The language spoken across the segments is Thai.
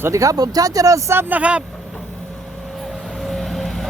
สวัสดีครับผมชาติเจริญทรัพย์นะครับ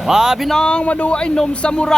พาพี่น้องมาดูไอ้หนุ่มซามูไร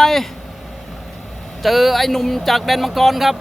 เจอไอ้หนุ่มจากแดนมังกรครับ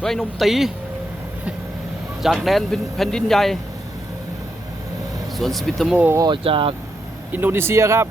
ด้วยไอหนุ่มตี จากแดนแผ่นดินใหญ่ ส่วนสปิตโมก็จากอินโดนีเซียครับ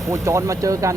โคจรมาเจอกัน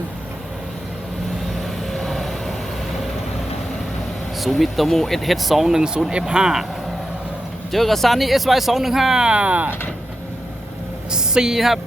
ซูมิโตโมเอสเฮดสองหนึ่งศูนย์เอฟห้า จอกับซานี่ SY 2 1 5 C ครับ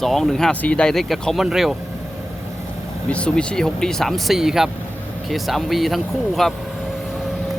2 1 5 C Direct กับ Common Rail Mitsubishi 6D 3 4ครับ K3V ทั้งคู่ครับ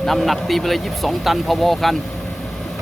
น้ำหนักตีไปเลย 22 ตันพอๆกัน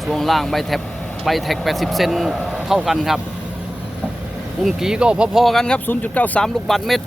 ช่วงล่างใบแท็บใบแท็ก 80 เซนเท่ากันครับบุ้งกีก็พอๆกันครับ 0.93 ลูกบาทเมตร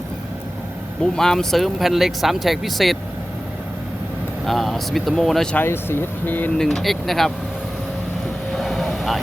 บูมอาร์มเสริมแผ่นเหล็ก 3 แฉกพิเศษ สมิตโมนะใช้ 4HK 1X นะครับ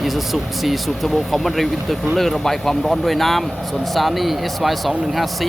อีซูซู4สูบเทอร์โบคอมมอนเรลอินเตอร์คูลเลอร์ระบายความร้อนด้วยน้ำ ส่วนซานี่ SY 2 1 5 C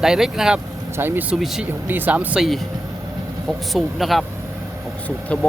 ไดเรกนะครับ ใช้มิซูบิชิ 6D 3 4 6 สูบนะครับ 6 สูบเทอร์โบ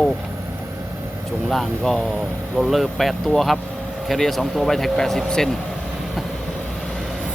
ช่วงล่างก็โรลเลอร์ 8 ตัวครับ แคเรีย 2 ตัวไบแท็ก 80 เซน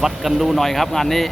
วัดกันดูหน่อยครับงานนี้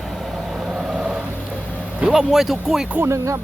ถือว่ามวยถูกคู่อีกคู่หนึ่งครับ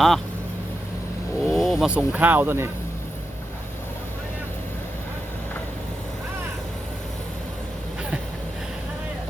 อะโอ้มาส่งข้าวตัวนี้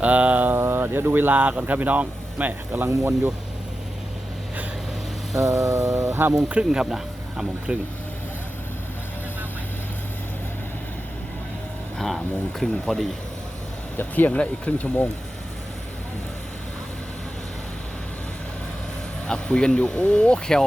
เอ่อเดี๋ยวดูเวลาก่อนครับพี่น้องแม่กำลังมวนอยู่เอ่อห้าโมงครึ่งครับนะห้าโมงครึ่งห้าโมงครึ่งพอดี จะเที่ยงแล้วอีกครึ่งชั่วโมง อะคุยกันอยู่ โอ้แคล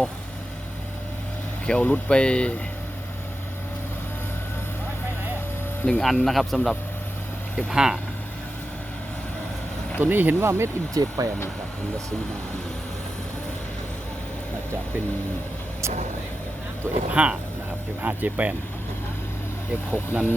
แคลรุดไปหนึ่งอันนะครับสำหรับ F5 ตัวนี้เห็นว่าเม็ดอินเจแปนนะครับผมก็ซื้อมาน่าจะเป็นตัว F5 นะครับ F5 เจแปน F6 นั้น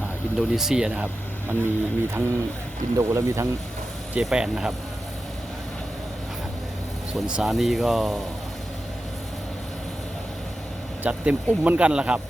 อ่าอินโดนีเซียนะครับ มันมีมีทั้งอินโดและมีทั้งเจแปนนะครับ ส่วนซานีก็ จัดเต็มอุ้มเหมือนกันล่ะครับ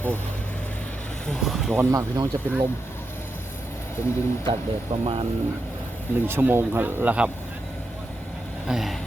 โอ้ร้อนมากพี่น้องจะเป็นลม เป็นยิงจากแดดประมาณหนึ่งชั่วโมงครับล้วครับ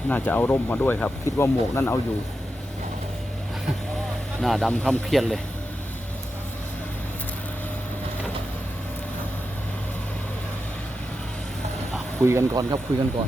น่าจะเอาร่มมาด้วยครับ คิดว่าหมวกนั่นเอาอยู่ หน้าดำคำเครียดเลย อะ คุยกันก่อนครับคุยกันก่อน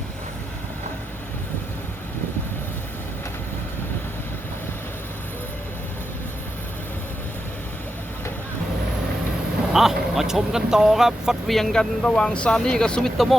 อะมาชมกันต่อครับ ฟัดเวียงกันระหว่างซานี่กับซูมิโตโม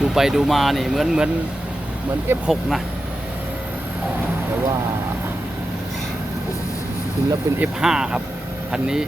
ดูไปดูมานี่เหมือนเหมือน เหมือน F6 นะ แต่ว่าขึ้นแล้วเป็น F5 ครับคันนี้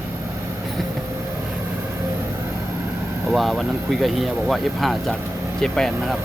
เพราะว่าวันนั้นคุยกับเฮียบอกว่า F5 จากเจแปนนะครับ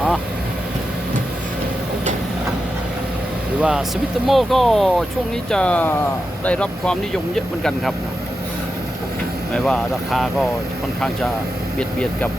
อ๋อหรือว่าสวิตโมก็ช่วงนี้จะได้รับความนิยมเยอะเหมือนกันครับนะไม่ว่าราคาก็ค่อนข้างจะเบียดเบียดกับ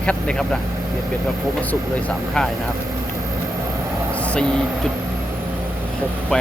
แคทเลยครับนะ เบียดเบียดกับโคมาสุเลย3ค่ายนะครับ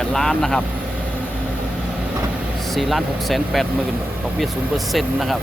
4.68 ล้านนะครับ 4 ล้าน6แสน8หมื่นดอกเบี้ย0เปอร์เซ็นต์นะครับ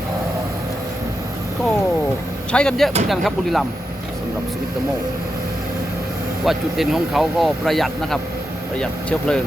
ก็ใช้กันเยอะเหมือนกันครับบุรีรัมย์สำหรับสวิตเตอร์โม ว่าจุดเด่นของเขาก็ประหยัดนะครับ ประหยัดเชื้อเพลิง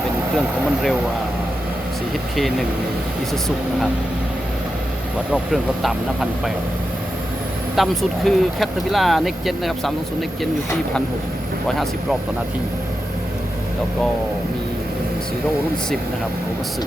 เป็นเครื่องของมันเร็ว 4HK 1 อีซูซุนะครับ วัดรอบเครื่องก็ต่ำนะพันแปด ต่ำสุดคือแคทเทอร์พิล่าเน็กเจนนะครับ320เน็กเจนอยู่ที่พันหกร้อยห้าสิบรอบต่อนาที แล้วก็มีซีโร่รุ่น10นะครับโอมาสึ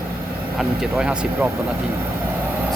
พันเจ็ดร้อยห้าสิบรอบต่อนาที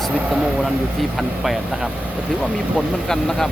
สวิตโมนั้นอยู่ที่พันแปดนะครับก็ถือว่ามีผลเหมือนกันนะครับ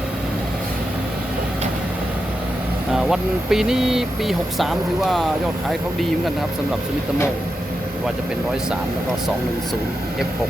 วันปีนี้ปี 63 ถือว่ายอดขายเขาดีเหมือนกันนะครับสำหรับสวิตโมว่าจะเป็น 103 แล้วก็ 210 F6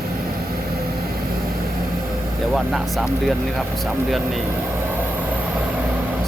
แต่แต่ว่าณสามเดือนนี่ครับสามเดือนนี่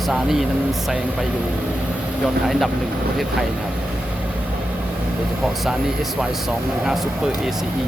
ซานี่นั้นแซงไปอยู่ยอดขายอันดับหนึ่งของประเทศไทยนะครับ โดยเฉพาะซานี่ SY2 15 Super ACE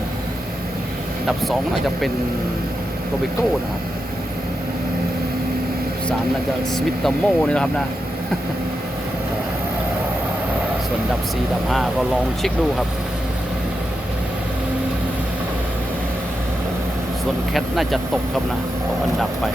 อันดับ 2 น่าจะเป็นโรเบโก้นะครับสามน่าจะสวิตเตอร์โมนี่นะครับนะ ส่วนดับ 4 ดับ 5 ก็ลองเช็คดูครับ ส่วนแคทน่าจะตกครับนะตกอันดับไป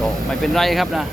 ก็ไม่เป็นไรครับนะ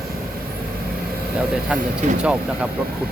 แล้วแต่ท่านจะชื่นชอบนะครับ รถขุด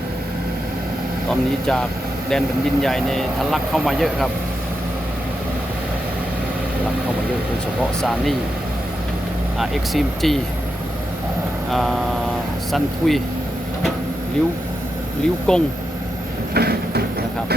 ตอนนี้จากแดนแผ่นดินใหญ่ในทะลักเข้ามาเยอะครับทะลักเข้ามาเยอะโดยเฉพาะซานี่เอ็กซิมจีซันทุย ลิ้ว ลิ้วกงนะครับ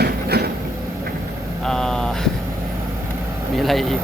มีอะไรอีก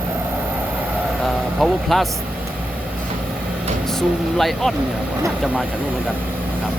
อ power plus ซูมไลออนเนี่ยน่าจะมาจากนู่นเหมือนกันนะครับ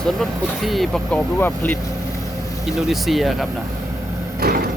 ส่วนรถขุดที่ประกอบหรือว่าผลิตอินโดนีเซียครับนะ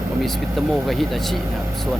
ก็มีสวิตเตโมกับฮิตาชินะครับ ส่วน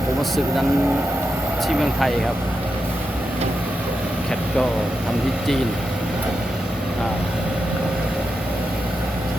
โอมาสึนั้นที่เมืองไทยครับ แคทก็ทำที่จีน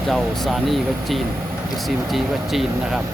เจ้าซานี่ก็จีนอีกซิมจีก็จีนนะครับ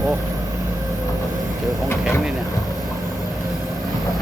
โอ้เจอของแข็งนี่เนี่ย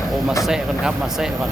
โอ้มาแซะกันครับมาแซะก่อน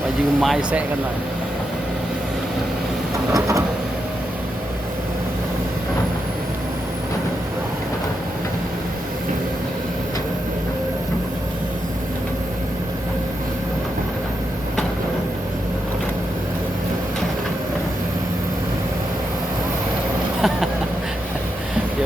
มายืมไม้แซะกันหน่อย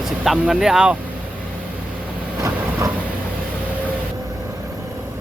สิตำกันได้เอา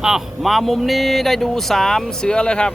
อ้าวมามุมนี้ได้ดูสามเสือเลยครับ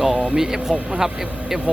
ก็มี F6 นะครับ F F6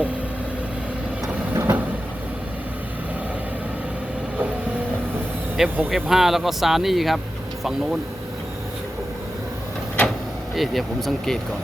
F6 F5 แล้วก็ซานี่ครับ ฝั่งนู้น เอ๊ะเดี๋ยวผมสังเกตก่อน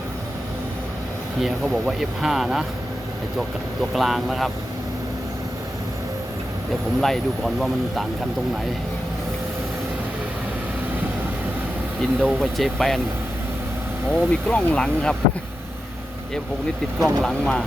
เฮียเขาบอกว่า F5 นะไอตัวตัวกลางนะครับ เดี๋ยวผมไล่ดูก่อนว่ามันต่างกันตรงไหน อินโดกับเจแปน โอ้มีกล้องหลังครับ F6 นี่ติดกล้องหลังมา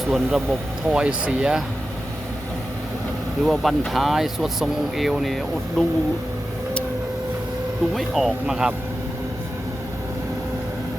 ส่วนระบบทอยเสีย หรือว่าบันท้ายสวดทรงองเอวนี่โอ้ดู ดูไม่ออกนะครับ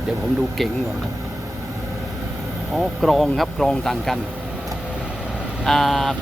เดี๋ยวผมดูเก่งก่อนอ๋อกรองครับกรองต่างกัน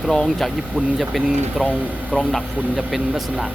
กรองจากญี่ปุ่นจะเป็นกรองกรองดักฝุ่นจะเป็นลักษณะ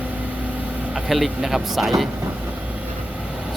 อะคริลิกนะครับใส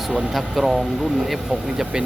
ส่วนถ้ากรองรุ่น F6 นี่จะเป็น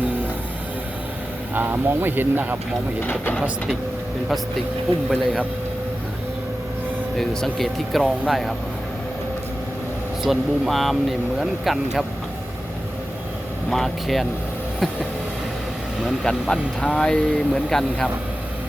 อมองไม่เห็นนะครับ มองไม่เห็นจะเป็นพลาสติก เป็นพลาสติกหุ้มไปเลยครับเออสังเกตที่กรองได้ครับ ส่วนบูมอาร์มเนี่ยเหมือนกันครับ มาแคนเหมือนกันบั้นท้ายเหมือนกันครับ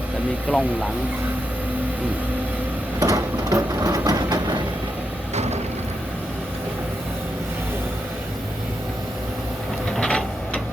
แต่มีกล้องหลัง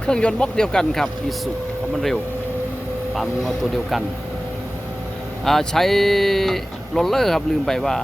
เครื่องยนต์บล็อกเดียวกันครับอีสุเพราะมันเร็วปั๊มตัวเดียวกัน ใช้โรลเลอร์ครับลืมไปว่า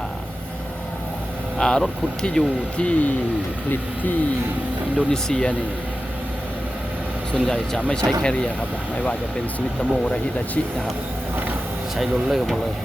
รถขุดที่อยู่ที่ผลิตที่อินโดนีเซียนี่ส่วนใหญ่จะไม่ใช้แคเรียครับ ไม่ว่าจะเป็นสวิตโมและฮิตาชินะครับ ใช้โรลเลอร์หมดเลย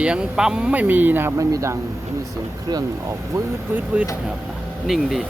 สียงปั๊มไม่มีนะครับ ไม่มีดังไม่มีเสียงเครื่องออกวืดวืดวืดนะครับ นิ่งดี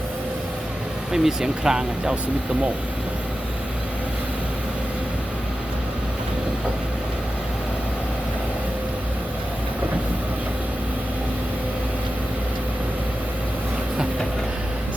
ไม่มีเสียงครางเจ้าสวิตโม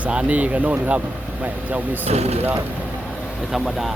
สานี่ก็โน่นครับแม่เจ้ามิซูอยู่แล้วไม่ธรรมดา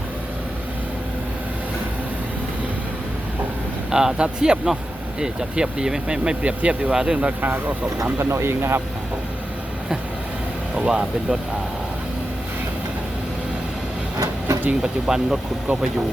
อ่าถ้าเทียบเนาะ เอ๊จะเทียบดีไหมไม่ไม่เปรียบเทียบดีกว่าเรื่องราคาก็สอบถามกันเอาเองนะครับ เพราะว่าเป็นรถอ่าจริง ๆ ปัจจุบันรถขุดก็ไปอยู่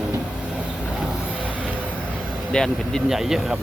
แดนแผ่นดินใหญ่เยอะครับ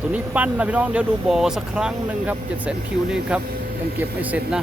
ตัวนี้ปั้นนะพี่น้องเดี๋ยวดูบ่อสักครั้งหนึ่งครับเจ็ดแสนคิวนี่ครับยังเก็บไม่เสร็จนะ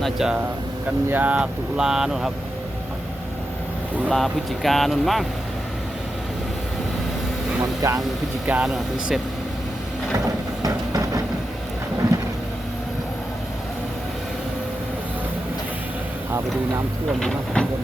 น่าจะกันยาตุลาโนนครับ ตุลาพฤศจิกาโนนมั้ง มันกลางพฤศจิกาโนนถึงเสร็จพาไปดูน้ำท่วมนะข้างบน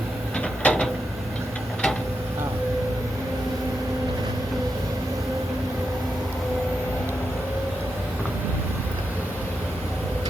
อ้าว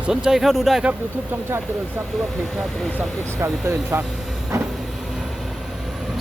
สนใจเข้าดูได้ครับ YouTube ช่องชาติเจริญทรัพย์หรือว่าเพจชาติเจริญทรัพย์ Excavator ครับ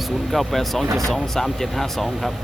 0982723752 ครับ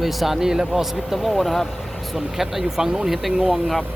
ด้วยซานีแล้วก็สวิตเตอร์โมนะครับ ส่วนแคทอยู่ฝั่งนู้นเห็นแต่งวงครับ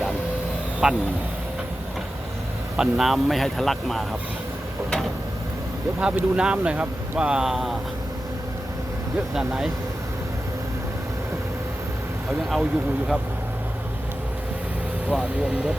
การปั้นปั้นน้ำไม่ให้ทะลักมาครับ เดี๋ยวพาไปดูน้ำหน่อยครับว่าเยอะขนาดไหนเขายังเอาอยู่อยู่ครับ ว่ารวมรถ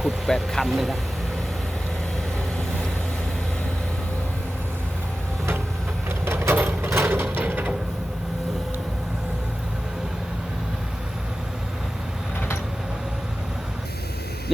ขุดแปดคันเลยนะ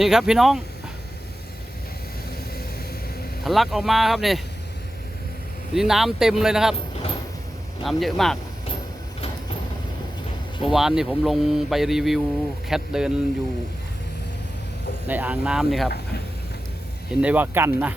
นี่ครับพี่น้องทะลักออกมาครับนี่นี่น้ำเต็มเลยนะครับ น้ำเยอะมาก เมื่อวานนี่ผมลงไปรีวิวแคทเดินอยู่ในอ่างน้ำนี่ครับ เห็นได้ว่ากั้นนะ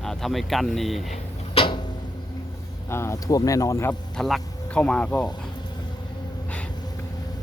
อ่าถ้าไม่กั้นนี่อ่าท่วมแน่นอนครับทะลักเข้ามาก็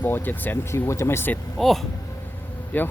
บอเจ็ดแสนคิวว่าจะไม่เสร็จ โอ้ เดี๋ยว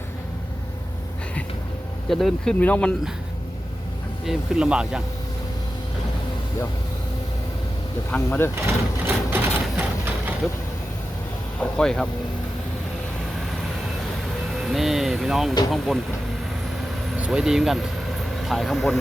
จะเดินขึ้นพี่น้องมันเอ๊ขึ้นลำบากจัง เดี๋ยว เดี๋ยวพังมาเด้อปึ๊บค่อยครับ นี่พี่น้องดูข้างบน สวยดีเหมือนกัน ถ่ายข้างบน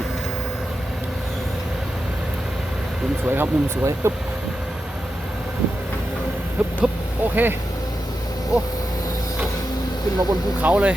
มุมสวยครับมุมสวยปึ๊บปึ๊บปึ๊บโอเค โอ้ ขึ้นมาบนภูเขาเลย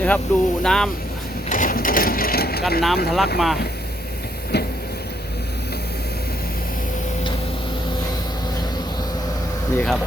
นี่ครับดูน้ำกั้นน้ำทะลักมานี่ครับ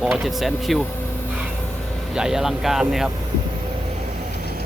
บ่อเจ็ดแสนคิว ใหญ่อลังการนี่ครับ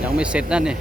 ยังไม่เสร็จนั่นนี่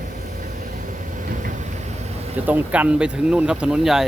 จะต้องกันไปถึงนู่นครับถนนใหญ่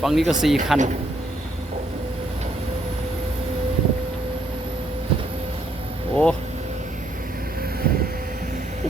ฝั่งนี้ก็สี่คัน โอ้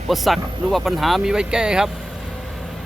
ปสรรคหรือว่าปัญหามีไว้แก้ครับ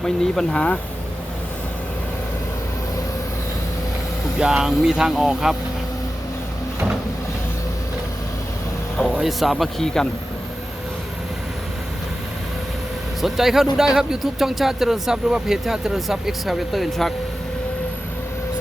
ไม่หนีปัญหา ทุกอย่างมีทางออกครับขอให้สามัคคีกัน สนใจเข้าดูได้ครับ YouTube ช่องชาติเจริญทรัพย์หรือว่าเพจชาติเจริญทรัพย์ Excavator and Truck 0982723752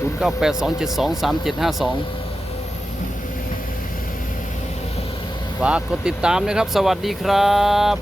ฝากกดติดตามนะครับ สวัสดีครับ